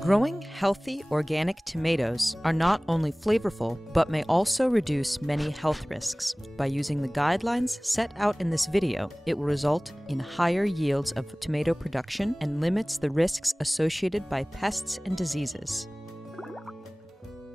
Growing healthy organic tomatoes are not only flavorful, but may also reduce many health risks. By using the guidelines set out in this video, it will result in higher yields of tomato production and limits the risks associated by pests and diseases.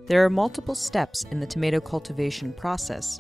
There are multiple steps in the tomato cultivation process,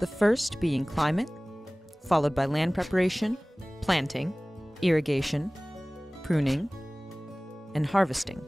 the first being climate, followed by land preparation, planting, irrigation, pruning, and harvesting.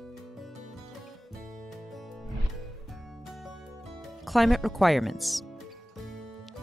Climate requirements.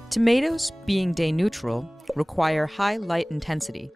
Tomatoes, being day neutral, require high light intensity.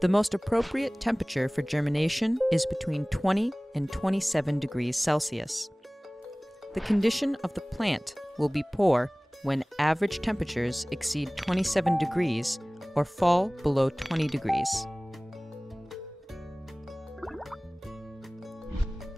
The most appropriate temperature for germination is between 20 and 27 degrees Celsius. The condition of the plant will be poor when average temperatures exceed 27 degrees or fall below 20 degrees.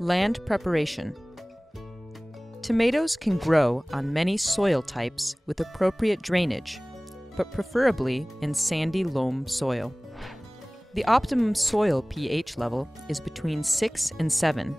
Land preparation. Tomatoes can grow on many soil types with appropriate drainage, but preferably in sandy loam soil. The optimum soil pH level is between 6 and 7.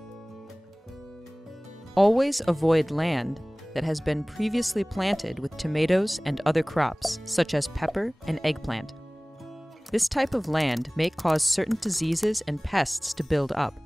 Always avoid land that has been previously planted with tomatoes and other crops, such as pepper and eggplant. This type of land may cause certain diseases and pests to build up.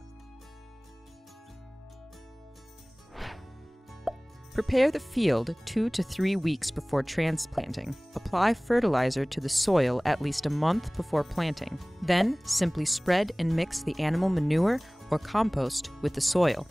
Prepare the field two to three weeks before transplanting. Apply fertilizer to the soil at least a month before planting. Then simply spread and mix the animal manure or compost with the soil.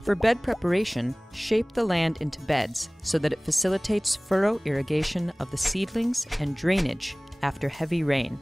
For bed preparation, shape the land into beds so that it facilitates furrow irrigation of the seedlings and drainage after heavy rain.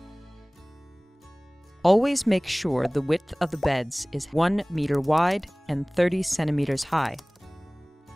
Always make sure the width of the beds is 1 meter wide and 30 centimeters high.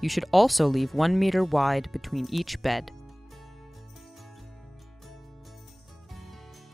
You should also leave 1 meter wide between each bed.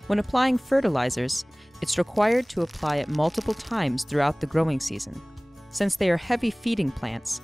When applying fertilizers, it's required to apply it multiple times throughout the growing season. Since they are heavy feeding plants,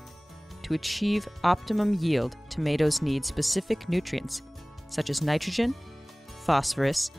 to achieve optimum yield, tomatoes need specific nutrients such as nitrogen, phosphorus,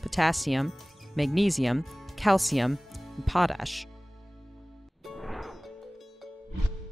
potassium, magnesium, calcium, and potash.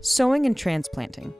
Sowing and transplanting.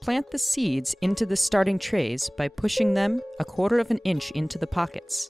Plant the seeds into the starting trays by pushing them a quarter of an inch into the pockets.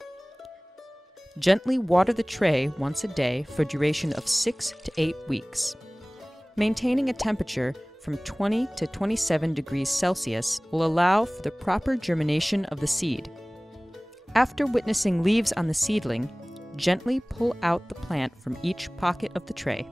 Gently water the tray once a day for duration of 6 to 8 weeks. Maintaining a temperature from 20 to 27 degrees Celsius will allow for the proper germination of the seed after witnessing leaves on the seedling, gently pull out the plant from each pocket of the tray.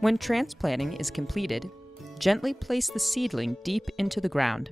When transplanting is completed, gently place the seedling deep into the ground.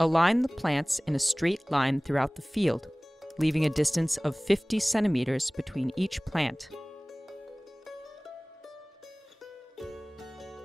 Align the plants in a straight line throughout the field, leaving a distance of 50 centimeters between each plant.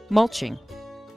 Mulching.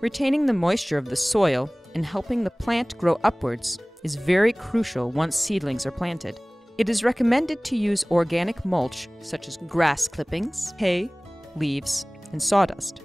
Retaining the moisture of the soil and helping the plant grow upwards is very crucial once seedlings are planted. It is recommended to use organic mulch such as grass clippings, hay, leaves, and sawdust.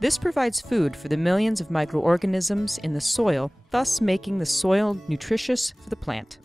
This provides food for the millions of microorganisms in the soil, thus making the soil nutritious for the plant.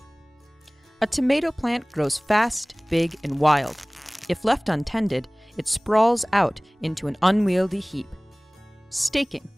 A tomato plant grows fast, big, and wild. If left untended, it sprawls out into an unwieldy heap. Staking.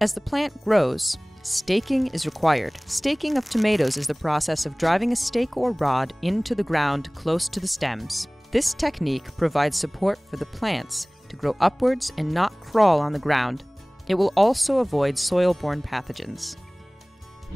As the plant grows, Staking is required. Staking of tomatoes is the process of driving a stake or rod into the ground close to the stems. This technique provides support for the plants to grow upwards and not crawl on the ground. It will also avoid soil-borne pathogens.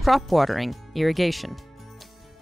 Crop watering, irrigation.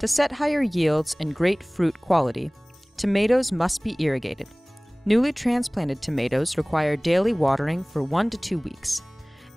To set higher yields and great fruit quality, tomatoes must be irrigated. Newly transplanted tomatoes require daily watering for one to two weeks.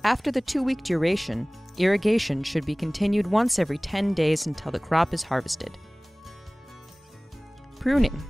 After the two week duration, irrigation should be continued once every 10 days until the crop is harvested. Pruning.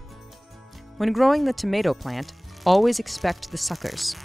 When growing the tomato plant, always expect the suckers.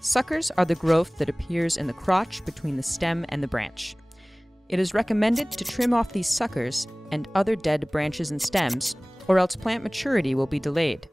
Suckers are the growth that appears in the crotch between the stem and the branch. It is recommended to trim off these suckers and other dead branches and stems, or else plant maturity will be delayed.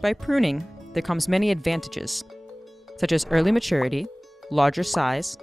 By pruning, there comes many advantages, such as early maturity, larger size,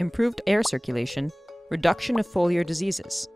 improved air circulation, reduction of foliar diseases.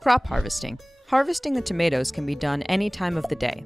Crop harvesting. Harvesting the tomatoes can be done any time of the day.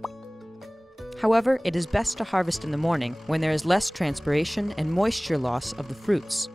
However, it is best to harvest in the morning when there is less transpiration and moisture loss of the fruits.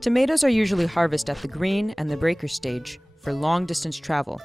Tomatoes are usually harvested at the green and the breaker stage for long distance travel.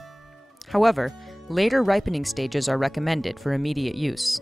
However, later ripening stages are recommended for immediate use.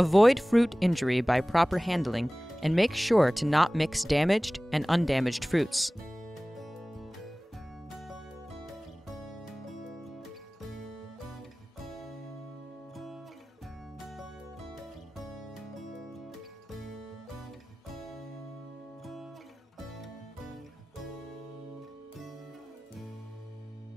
Avoid fruit injury by proper handling and make sure to not mix damaged and undamaged fruits.